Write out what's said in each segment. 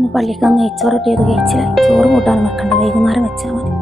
ഇന്ന് നെയ്ച്ചോറ് ചെയ്ത് കഴിച്ചില്ല. ചോറ് കൂട്ടാനും വെക്കണ്ട. വൈകുന്നേരം വെച്ചാൽ മതി.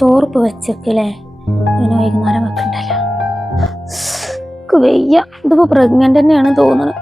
ചോറിപ്പ് വെച്ചേക്കല്ലേ? പിന്നെ വൈകുന്നേരം വെക്കണ്ടല്ല. വെയ്യ. ഇതിപ്പോ പ്രഗ്നന്റ് തന്നെയാണ് തോന്നുന്നത്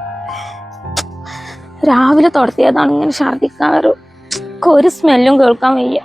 രാവിലെ തുടത്തിയതാണ് ഇങ്ങനെ ഛർദിക്കാൻ ഒരു ഒരു സ്മെല്ലും കേൾക്കാൻ വയ്യ.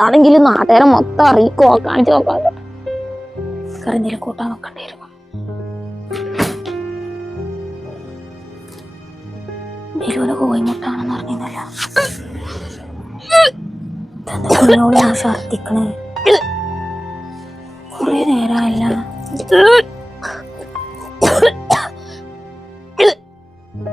ആണെങ്കിൽ നാട്ടുകാരെ മൊത്തം അറിയിക്കോ കാണിച്ചു നോക്കാം. കറിഞ്ഞിലും കൂട്ടാൻ നോക്കണ്ടായിരുന്നു ബലൂന് കോയിമുട്ടാണെന്ന് കുറെ നേരമല്ല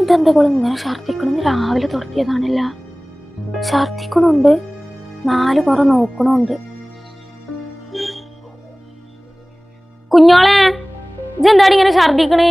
ഇതെന്താ ഇങ്ങനെ ഛർദിക്കണെന്ന് രാവിലെ തുടക്കിയതാണല്ല. ഛർദിക്കണുണ്ട് നാല് കുറ നോക്കണുണ്ട്. കുഞ്ഞോളെ ഇതെന്താടി ഇങ്ങനെ ഛർദിക്കണേ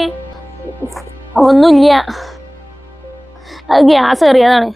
ഒന്നുമില്ല. അത് ഗ്യാസ് കയറിയതാണ്.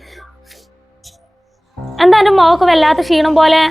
എന്താ എന്റെ മോക്ക് വല്ലാത്ത ക്ഷീണം പോലെ?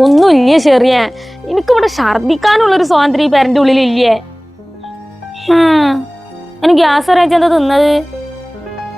ഒന്നുമില്ല ചെറിയ. എനിക്കിവിടെ ഛർദിക്കാനുള്ളൊരു സ്വാതന്ത്ര്യം ഈ പേരന്റെ ഉള്ളിലില്ലേ. എനിക്ക് ഗ്യാസ് അറിയാച്ച എന്താ തിന്നത്?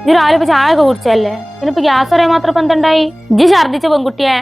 ഇത് രാവിലെ ഇപ്പൊ ചായ ഒക്കെ കുടിച്ചല്ലേ പിന്നെ ഇപ്പൊ ഗ്യാസ് പറയാൻ മാത്രം ഇപ്പൊ എന്തുണ്ടായി? ഇജ്ജ് ഛർദിച്ച പെൺകുട്ടിയെ.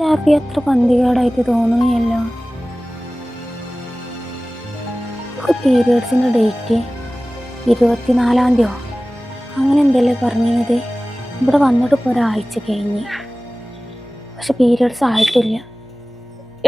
ഹാപ്പി അത്ര പന്തികേടായിട്ട് തോന്നുകയല്ലോ. പീരിയഡ്സിന്റെ ഡേറ്റ് ഇരുപത്തിനാലാം തീയതി അങ്ങനെ എന്തല്ലേ പറഞ്ഞത് ഇവിടെ വന്നിട്ട് ഇപ്പോൾ ഒരാഴ്ച കഴിഞ്ഞ്. പക്ഷെ പീരിയഡ്സ് ആയിട്ടില്ല.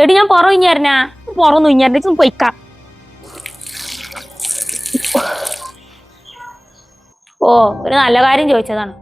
എടി ഞാൻ പുറം ഇഞ്ഞായിരുന്നാ പുറം തുഞ്ഞായിരുന്നു പൊയ്ക്കാം. ഓ ഒരു നല്ല കാര്യം ചോദിച്ചതാണ്.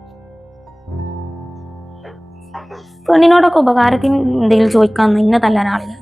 പെണ്ണിനോടൊക്കെ ഉപകാരത്തിന് എന്തെങ്കിലും ചോദിക്കാൻ ഇന്ന തല്ലാൻ ആളില്ല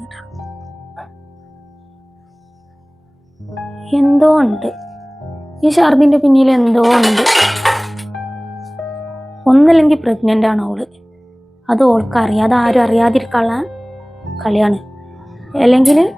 എന്തോ ഉണ്ട്. ഈ ഷർദിന്റെ പിന്നിൽ എന്തോ ഉണ്ട്. ഒന്നല്ലെങ്കിൽ പ്രഗ്നന്റ് ആണ് ഓൾ അത് ഓൾക്ക് അറിയാതെ ആരും അറിയാതിരിക്കാനുള്ള കളിയാണ്. അല്ലെങ്കിൽ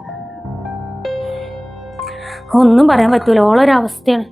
ഒന്നും പറയാൻ പറ്റൂല. ഓളൊരവസ്ഥയാണ്.